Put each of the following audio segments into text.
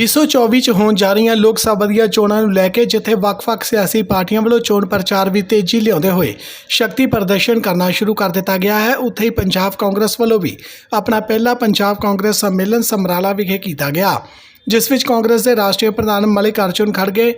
2024 ਚ ਹੋਣ ਜਾ ਰਹੀਆਂ ਲੋਕ ਸਭਾ ਦੀਆਂ ਚੋਣਾਂ ਨੂੰ ਲੈ ਕੇ ਜਿੱਥੇ ਵੱਖ-ਵੱਖ ਸਿਆਸੀ ਪਾਰਟੀਆਂ ਵੱਲੋਂ ਚੋਣ ਪ੍ਰਚਾਰ ਵੀ ਤੇਜ਼ੀ ਲਿਆਉਂਦੇ ਹੋਏ ਸ਼ਕਤੀ ਪ੍ਰਦਰਸ਼ਨ ਕਰਨਾ ਸ਼ੁਰੂ ਕਰ ਦਿੱਤਾ ਗਿਆ ਹੈ। ਉੱਥੇ ਹੀ ਪੰਜਾਬ ਕਾਂਗਰਸ ਵੱਲੋਂ ਵੀ ਆਪਣਾ ਪਹਿਲਾ ਪੰਜਾਬ ਕਾਂਗਰਸ ਸੰਮੇਲਨ ਸਮਰਾਲਾ ਵਿਖੇ ਕੀਤਾ ਗਿਆ। ਜਿਸ ਵਿੱਚ ਕਾਂਗਰਸ ਦੇ ਰਾਸ਼ਟਰੀ ਪ੍ਰਧਾਨ ਮਲਿਕ ਅਰਜੁਨ ਖੜਗੇ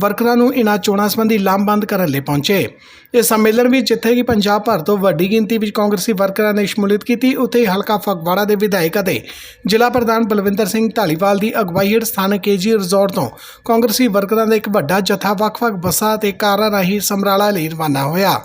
ਵਰਕਰਾਂ ਨੂੰ ਇਨ੍ਹਾਂ ਚੋਣਾਂ ਸੰਬੰਧੀ ਲਾਮਬੰਦ ਕਰਨ ਲਈ ਪਹੁੰਚੇ। ਇਸ ਸੰਮੇਲਨ ਵਿੱਚ ਜਿੱਥੇ ਕਿ ਪੰਜਾਬ ਭਰ ਤੋਂ ਵੱਡੀ ਗਿਣਤੀ ਵਿੱਚ ਕਾਂਗਰਸੀ ਵਰਕਰਾਂ ਨੇ ਸ਼ਮੂਲੀਅਤ ਕੀਤੀ, ਉੱਥੇ ਹੀ ਹਲਕਾ ਫਗਵਾੜਾ ਦੇ ਵਿਧਾਇਕ ਅਤੇ ਜ਼ਿਲ੍ਹਾ ਪ੍ਰਧਾਨ ਬਲਵਿੰਦਰ ਸਿੰਘ ਢਾਲੀਵਾਲ ਦੀ ਅਗਵਾਈ ਹੇਠ ਸਥਾਨਕ ਕੇਜੀ ਰਿਜ਼ੋਰਟ ਤੋਂ ਕਾਂਗਰਸੀ ਵਰਕਰਾਂ ਦਾ ਇੱਕ ਵੱਡਾ ਜਥਾ ਵੱਖ-ਵੱਖ ਬੱਸਾਂ ਤੇ ਕਾਰਾਂ ਰਾਹੀਂ ਸਮਰਾਲਾ ਲਈ ਰਵਾਨਾ ਹੋਇਆ।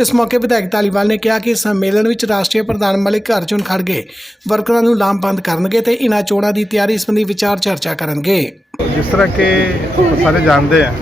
ਇਸ ਮੌਕੇ ਵਿਧਾਇਕ ਧਾਲੀਵਾਲ ਨੇ ਕਿਹਾ ਕਿ ਸੰਮੇਲਨ ਵਿੱਚ ਰਾਸ਼ਟਰੀ ਪ੍ਰਧਾਨ ਮਲਿਕ ਅਰਜੁਨ ਖੜਗੇ ਵਰਕਰਾਂ ਨੂੰ ਲਾਮਬੰਦ ਕਰਨਗੇ ਤੇ ਇਨ੍ਹਾਂ ਚੋਣਾਂ ਦੀ ਤਿਆਰੀ ਸੰਬੰਧੀ ਵਿਚਾਰ ਚਰਚਾ ਕਰਨਗੇ। ਜਿਸ ਤਰ੍ਹਾਂ ਕਿ ਸਾਰੇ ਜਾਣਦੇ ਆ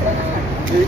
ਕਿ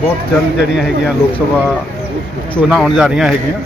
ਬਹੁਤ ਜਲਦ ਜਿਹੜੀਆਂ ਹੈਗੀਆਂ ਲੋਕ ਸਭਾ ਚੋਣਾਂ ਆਉਣ ਜਾ ਰਹੀਆਂ ਹੈਗੀਆਂ।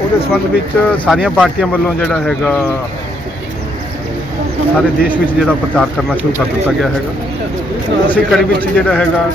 ਉਹਦੇ ਸੰਬੰਧ ਵਿੱਚ ਸਾਰੀਆਂ ਪਾਰਟੀਆਂ ਵੱਲੋਂ ਜਿਹੜਾ ਹੈਗਾ ਸਾਰੇ ਦੇਸ਼ ਵਿੱਚ ਜਿਹੜਾ ਪ੍ਰਚਾਰ ਕਰਨਾ ਸ਼ੁਰੂ ਕਰ ਦਿੱਤਾ ਗਿਆ ਹੈਗਾ। ਉਸੇ ਕੜੀ ਵਿੱਚ ਜਿਹੜਾ ਹੈਗਾ,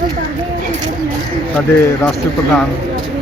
ਸਾਡੇ ਰਾਸ਼ਟਰੀ ਪ੍ਰਧਾਨ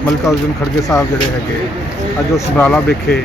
ਮਲਕਾਰਜੁਨ ਖੜਗੇ ਸਾਹਿਬ ਜਿਹੜੇ ਹੈਗੇ, ਅੱਜ ਉਹ ਸਮਰਾਲਾ ਵਿਖੇ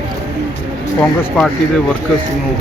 ਕਾਂਗਰਸ ਪਾਰਟੀ ਦੇ ਵਰਕਰਸ ਨੂੰ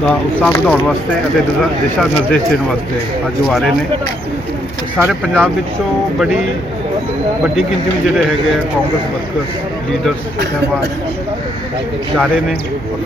ਦਾ ਉਤਸ਼ਾਹ ਵਧਾਉਣ ਵਾਸਤੇ ਅਤੇ ਦਿਸ਼ਾ- ਨਿਰਦੇਸ਼ ਦੇਣ ਵਾਸਤੇ ਅੱਜ ਉਹ ਆ ਰਹੇ ਨੇ। ਸਾਰੇ ਪੰਜਾਬ ਵਿੱਚੋਂ ਬੜੀ, ਵੱਡੀ ਗਿਣਤੀ ਵਿੱਚ ਜਿਹੜੇ ਹੈਗੇ ਆ ਕਾਂਗਰਸ ਵਰਕਰਸ, ਲੀਡਰਸ, ਸਹਿਬਾਨ ਜਾ ਰਹੇ ਨੇ।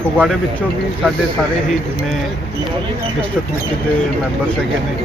ਫਗਵਾੜੇ ਵਿੱਚੋਂ ਵੀ ਸਾਡੇ ਸਾਰੇ ਹੀ ਜਿੰਨੇ ਡਿਸਟ੍ਰਿਕਟ ਕਮੇਟੀ ਦੇ ਮੈਂਬਰਸ ਹੈਗੇ ਨੇ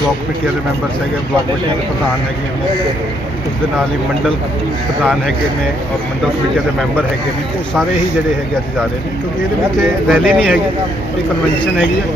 ਬਲਾਕ ਕਮੇਟੀਆਂ ਦੇ ਮੈਂਬਰਸ ਹੈਗੇ ਬਲਾਕ ਕਮੇਟੀਆਂ ਦੇ ਪ੍ਰਧਾਨ ਹੈਗੇ ਨੇ, ਉਸ ਦੇ ਨਾਲ ਹੀ ਮੰਡਲ ਪ੍ਰਧਾਨ ਹੈਗੇ ਨੇ ਔਰ ਮੰਡਲ ਕਮੇਟੀਆਂ ਦੇ ਮੈਂਬਰ ਹੈਗੇ ਨੇ, ਉਹ ਸਾਰੇ ਹੀ ਜਿਹੜੇ ਹੈਗੇ ਅੱਜ ਜਾ ਰਹੇ ਨੇ, ਕਿਉਂਕਿ ਇਹਦੇ ਵਿੱਚ ਰੈਲੀ ਨਹੀਂ ਹੈਗੀ, ਇਹ ਕਨਵੈਨਸ਼ਨ ਹੈਗੀ ਹੈ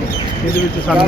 ਇਹਦੇ ਵਿੱਚ ਸਾਨੂੰ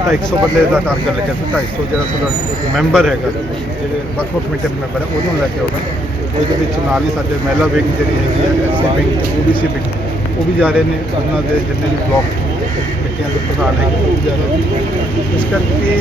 250 ਬੰਦੇ ਦਾ ਟਾਰਗੇਟ ਲੱਗਿਆ ਸੀ 250 ਜਿਹੜਾ ਸਾਡਾ ਮੈਂਬਰ ਹੈਗਾ, ਜਿਹੜੇ ਵੱਖ ਵੱਖ ਕਮੇਟੀ ਦੇ ਮੈਂਬਰ ਹੈ ਉਹਨੂੰ ਲੈ ਕੇ ਆਉਣਾ। ਇਹਦੇ ਵਿੱਚ ਨਾਲ ਹੀ ਸਾਡੇ ਮਹਿਲਾ ਵਿੰਗ ਜਿਹੜੀ ਹੈਗੀ ਹੈ ਐਸਸੀ ਵਿੰਗ ਓਬੀਸੀ ਵਿੰਗ, ਉਹ ਵੀ ਜਾ ਰਹੇ ਨੇ, ਉਹਨਾਂ ਦੇ ਜਿੰਨੇ ਵੀ ਬਲਾਕ ਕਮੇਟੀਆਂ ਦੇ ਪ੍ਰਧਾਨ ਹੈਗੇ, ਉਹ ਵੀ ਜਾ ਰਹੇ ਨੇ। ਇਸ ਕਰਕੇ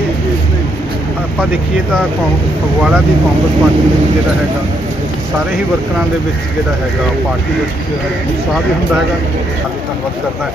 ਆਪਾਂ ਦੇਖੀਏ ਤਾਂ ਕਾਂਗ- ਫਗਵਾੜਾ ਦੀ ਕਾਂਗਰਸ ਪਾਰਟੀ ਦੇ ਵਿੱਚ ਜਿਹੜਾ ਹੈਗਾ ਸਾਰੇ ਹੀ ਵਰਕਰਾਂ ਦੇ ਵਿੱਚ ਜਿਹੜਾ ਹੈਗਾ ਪਾਰਟੀ ਵਿੱਚ ਉਤਸ਼ਾਹ ਵੀ ਹੁੰਦਾ ਹੈਗਾ। ਖਾਲੀ ਧੰਨਵਾਦ ਕਰਦਾ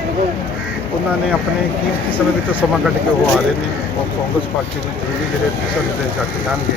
ਉਹਨਾਂ ਨੇ ਆਪਣੇ ਕੀਮਤੀ ਸਮੇਂ ਵਿੱਚ ਸਮਾਂ ਕੱਢ ਕੇ ਉਹ ਆ ਰਹੇ ਨੇ। ਔਰ ਕਾਂਗਰਸ ਪਾਰਟੀ ਨੂੰ ਜ਼ਰੂਰੀ ਜਿਹੜੇ ਦਿਸ਼ਾ ਨਿਰਦੇਸ਼ ਕਰਕੇ ਜਾਣਗੇ।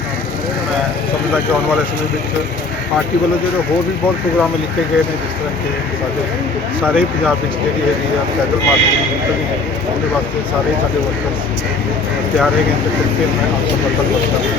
ਮੈਂ ਸਮਝਦਾ ਕਿ ਆਉਣ ਵਾਲੇ ਸਮੇਂ ਵਿੱਚ ਪਾਰਟੀ ਵੱਲੋਂ ਜਿਹੜੇ ਹੋਰ ਵੀ ਬਹੁਤ ਪ੍ਰੋਗਰਾਮ ਲਿਖੇ ਗਏ ਨੇ, ਜਿਸ ਤਰ੍ਹਾਂ ਕਿ ਸਾਡੇ ਸਾਰੇ ਹੀ ਪੰਜਾਬ ਵਿੱਚ ਜਿਹੜੀ ਹੈਗੀ ਆ ਪੈਦਲ ਮਾਰਕੀਟ ਉਹਦੇ ਵਾਸਤੇ ਸਾਰੇ ਹੀ ਸਾਡੇ ਵਰਕਰਸ ਤਿਆਰ ਹੈਗੇ ਨੇ ਤੇ ਫਿਰ ਮੈਂ ਆਪ ਸਭ ਦਾ ਕਰਦਾ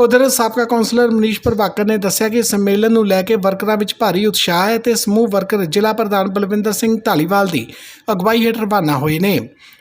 ਉਧਰ ਸਾਬਕਾ ਕੌਂਸਲਰ ਮਨੀਸ਼ ਪ੍ਰਭਾਕਰ ਨੇ ਦੱਸਿਆ ਕਿ ਸੰਮੇਲਨ ਨੂੰ ਲੈ ਕੇ ਵਰਕਰਾਂ ਵਿੱਚ ਭਾਰੀ ਉਤਸ਼ਾਹ ਹੈ ਤੇ ਸਮੂਹ ਵਰਕਰ ਜ਼ਿਲ੍ਹਾ ਪ੍ਰਧਾਨ ਬਲਵਿੰਦਰ ਸਿੰਘ ਢਾਲੀਵਾਲ ਦੀ ਅਗਵਾਈ ਹੇਠ ਰਵਾਨਾ ਹੋਏ ਨੇ।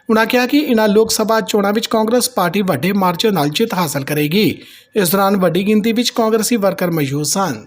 ਉਨ੍ਹਾਂ ਕਿਹਾ ਕਿ ਇਨ੍ਹਾਂ ਲੋਕ ਸਭਾ ਚੋਣਾਂ ਵਿੱਚ ਕਾਂਗਰਸ ਪਾਰਟੀ ਵੱਡੇ ਮਾਰਜਨ ਨਾਲ ਜਿੱਤ ਹਾਸਲ ਕਰੇਗੀ। ਇਸ ਦੌਰਾਨ ਵੱਡੀ ਗਿਣਤੀ ਵਿੱਚ ਕਾਂਗਰਸੀ ਵਰਕਰ ਮੌਜੂਦ ਸਨ।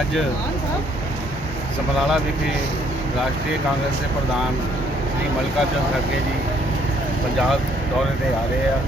ਅੱਜ ਸਮਰਾਲਾ ਵਿਖੇ ਰਾਸ਼ਟਰੀ ਕਾਂਗਰਸ ਦੇ ਪ੍ਰਧਾਨ ਸ੍ਰੀ ਮਲਕਾਰਜੁਨ ਖੜਗੇ ਜੀ ਪੰਜਾਬ ਦੌਰੇ ਤੇ ਆ ਰਹੇ ਆ।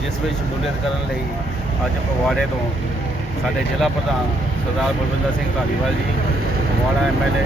ਜਿਸ ਵਿੱਚ ਸ਼ਮੂਲੀਅਤ ਕਰਨ ਲਈ ਅੱਜ ਫਗਵਾੜੇ ਤੋਂ ਸਾਡੇ ਜ਼ਿਲ੍ਹਾ ਪ੍ਰਧਾਨ ਸਰਦਾਰ ਬਲਵਿੰਦਰ ਸਿੰਘ ਧਾਲੀਵਾਲ ਜੀ ਫਗਵਾੜਾ ਐਮਐਲਏ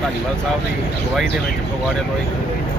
ਧਾਲੀਵਾਲ ਸਾਹਿਬ ਦੀ ਅਗਵਾਈ ਦੇ ਵਿੱਚ ਫਗਵਾੜੇ ਤੋਂ ਇੱਕ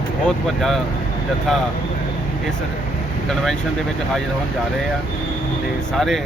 ਬਹੁਤ ਵੱਡਾ ਜਥਾ ਇਸ ਕਨਵੈਨਸ਼ਨ ਦੇ ਵਿੱਚ ਹਾਜ਼ਰ ਹੋਣ ਜਾ ਰਹੇ ਆ ਤੇ ਸਾਰੇ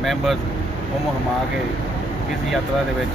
ਮੈਂਬਰਸ ਹੁਮ ਹਮਾ ਕੇ ਇਸ ਯਾਤਰਾ ਦੇ ਵਿੱਚ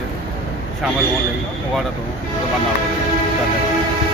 ਸ਼ਾਮਲ ਹੋਣ ਲਈ ਫਗਵਾੜਾ ਤੋਂ ਰਵਾਨਾ ਹੋ ਰਹੇ ਹਨ ਧੰਨਵਾਦ।